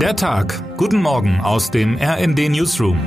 Der Tag. Guten Morgen aus dem RND Newsroom.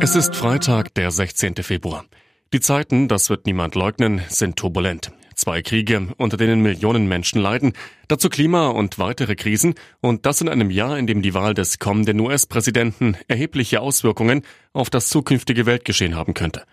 Es ist Freitag, der 16. Februar. Die Zeiten, das wird niemand leugnen, sind turbulent. Zwei Kriege, unter denen Millionen Menschen leiden, dazu Klima und weitere Krisen und das in einem Jahr, in dem die Wahl des kommenden US-Präsidenten erhebliche Auswirkungen auf das zukünftige Weltgeschehen haben könnte.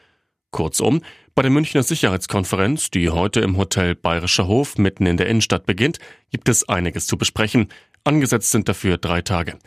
Kurzum, bei der Münchner Sicherheitskonferenz, die heute im Hotel Bayerischer Hof mitten in der Innenstadt beginnt, gibt es einiges zu besprechen. Angesetzt sind dafür drei Tage.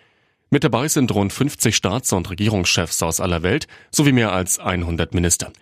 Mit dabei sind rund 50 Staats- und Regierungschefs aus aller Welt sowie mehr als 100 Minister.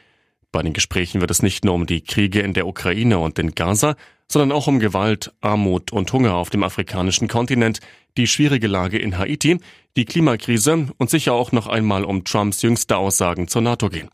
Bei den Gesprächen wird es nicht nur um die Kriege in der Ukraine und in Gaza, sondern auch um Gewalt, Armut und Hunger auf dem afrikanischen Kontinent, die schwierige Lage in Haiti, die Klimakrise und sicher auch noch einmal um Trumps jüngste Aussagen zur NATO gehen.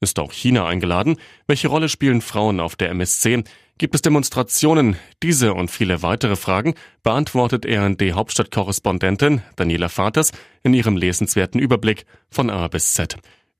Ist auch China eingeladen? Welche Rolle spielen Frauen auf der MSC? Gibt es Demonstrationen? Diese und viele weitere Fragen beantwortet RND-Hauptstadtkorrespondentin Daniela Vaters in ihrem lesenswerten Überblick von A bis Z.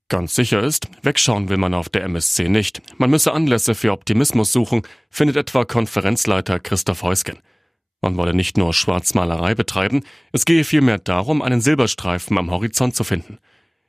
Ganz sicher ist, wegschauen will man auf der MSC nicht. Man müsse Anlässe für Optimismus suchen, findet etwa Konferenzleiter Christoph Heusgen. Man wolle nicht nur Schwarzmalerei betreiben, es gehe vielmehr darum, einen Silberstreifen am Horizont zu finden.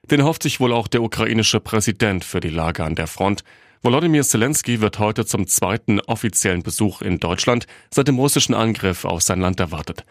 Den erhofft sich wohl auch der ukrainische Präsident für die Lage an der Front. Volodymyr Zelensky wird heute zum zweiten offiziellen Besuch in Deutschland seit dem russischen Angriff auf sein Land erwartet.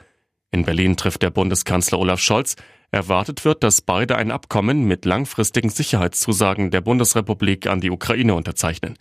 In Berlin trifft der Bundeskanzler Olaf Scholz. Erwartet wird, dass beide ein Abkommen mit langfristigen Sicherheitszusagen der Bundesrepublik an die Ukraine unterzeichnen.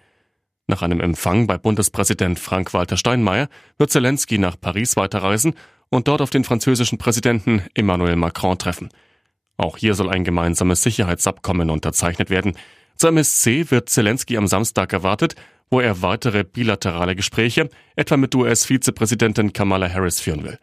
Nach einem Empfang bei Bundespräsident Frank-Walter Steinmeier wird Zelensky nach Paris weiterreisen und dort auf den französischen Präsidenten Emmanuel Macron treffen. Auch hier soll ein gemeinsames Sicherheitsabkommen unterzeichnet werden. Zur MSC wird Zelensky am Samstag erwartet, wo er weitere bilaterale Gespräche, etwa mit US-Vizepräsidentin Kamala Harris, führen will.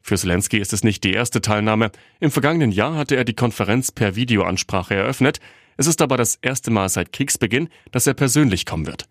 Für Zelensky ist es nicht die erste Teilnahme. Im vergangenen Jahr hatte er die Konferenz per Videoansprache eröffnet. Es ist aber das erste Mal seit Kriegsbeginn, dass er persönlich kommen wird.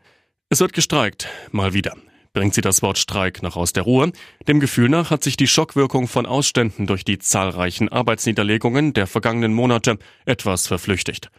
Es wird gestreikt, mal wieder bringt sie das Wort Streik noch aus der Ruhe. Dem Gefühl nach hat sich die Schockwirkung von Ausständen durch die zahlreichen Arbeitsniederlegungen der vergangenen Monate etwas verflüchtigt.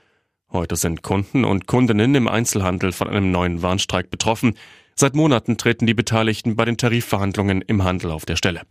Heute sind Kunden und Kundinnen im Einzelhandel von einem neuen Warnstreik betroffen. Seit Monaten treten die Beteiligten bei den Tarifverhandlungen im Handel auf der Stelle.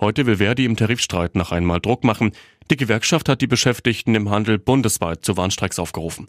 Heute will Verdi im Tarifstreit noch einmal Druck machen. Die Gewerkschaft hat die Beschäftigten im Handel bundesweit zu Warnstreiks aufgerufen.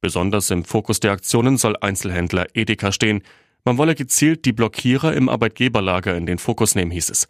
Besonders im Fokus der Aktionen soll Einzelhändler Edeka stehen. Man wolle gezielt die Blockierer im Arbeitgeberlager in den Fokus nehmen, hieß es.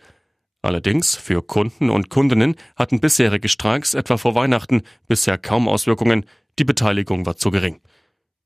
Allerdings, für Kunden und Kundinnen hatten bisherige Streiks etwa vor Weihnachten bisher kaum Auswirkungen, die Beteiligung war zu gering.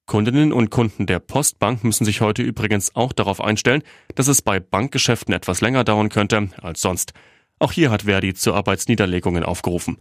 Kundinnen und Kunden der Postbank müssen sich heute übrigens auch darauf einstellen, dass es bei Bankgeschäften etwas länger dauern könnte als sonst. Auch hier hat Verdi zu Arbeitsniederlegungen aufgerufen.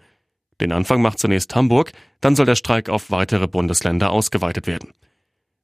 Den Anfang macht zunächst Hamburg, dann soll der Streik auf weitere Bundesländer ausgeweitet werden.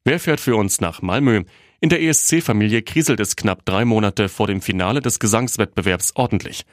Wer fährt für uns nach Malmö? In der ESC-Familie kriselt es knapp drei Monate vor dem Finale des Gesangswettbewerbs ordentlich.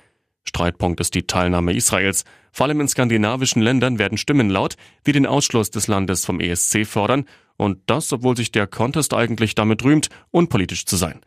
Streitpunkt ist die Teilnahme Israels. Vor allem in skandinavischen Ländern werden Stimmen laut, die den Ausschluss des Landes vom ESC fordern, und das, obwohl sich der Contest eigentlich damit rühmt, unpolitisch zu sein.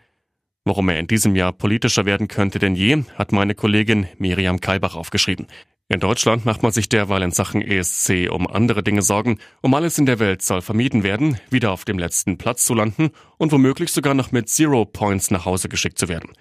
Warum er in diesem Jahr politischer werden könnte denn je, hat meine Kollegin Miriam Kaibach aufgeschrieben. In Deutschland macht man sich derweil in Sachen ESC um andere Dinge Sorgen. Um alles in der Welt soll vermieden werden, wieder auf dem letzten Platz zu landen und womöglich sogar noch mit Zero Points nach Hause geschickt zu werden.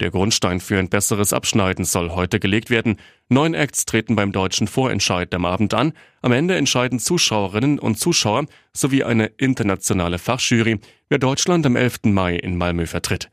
Der Grundstein für ein besseres Abschneiden soll heute gelegt werden. Neun Acts treten beim deutschen Vorentscheid am Abend an. Am Ende entscheiden Zuschauerinnen und Zuschauer sowie eine internationale Fachjury, wer Deutschland am 11. Mai in Malmö vertritt.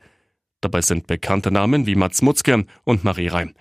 Dabei sind bekannte Namen wie Mats Mutzke und Marie Reim.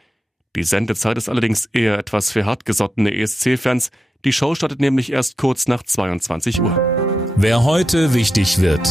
Die Sendezeit ist allerdings eher etwas für hartgesottene ESC-Fans. Die Show startet nämlich erst kurz nach 22 Uhr. Wer heute wichtig wird.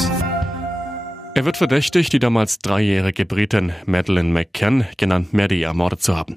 Er wird verdächtigt, die damals dreijährige Britin Madeleine McCann, genannt Maddie, ermordet zu haben.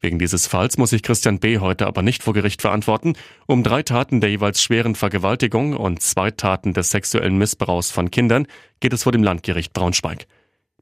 Wegen dieses Falls muss sich Christian B. heute aber nicht vor Gericht verantworten. Um drei Taten der jeweils schweren Vergewaltigung und zwei Taten des sexuellen Missbrauchs von Kindern geht es vor dem Landgericht Braunschweig.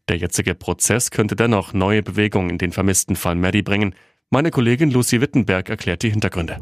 Der jetzige Prozess könnte dennoch neue Bewegungen in den vermissten Fall Maddie bringen. Meine Kollegin Lucy Wittenberg erklärt die Hintergründe.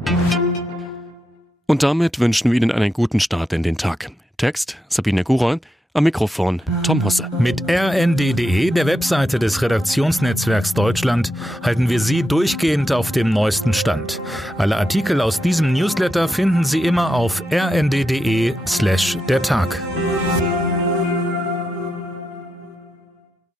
Und damit wünschen wir Ihnen einen guten Start in den Tag. Text Sabine Gurol, am Mikrofon Tom Husse. Mit rnd.de, der Webseite des Redaktionsnetzwerks Deutschland, halten wir Sie durchgehend auf dem neuesten Stand. Alle Artikel aus diesem Newsletter finden Sie immer auf rnd.de slash der Tag.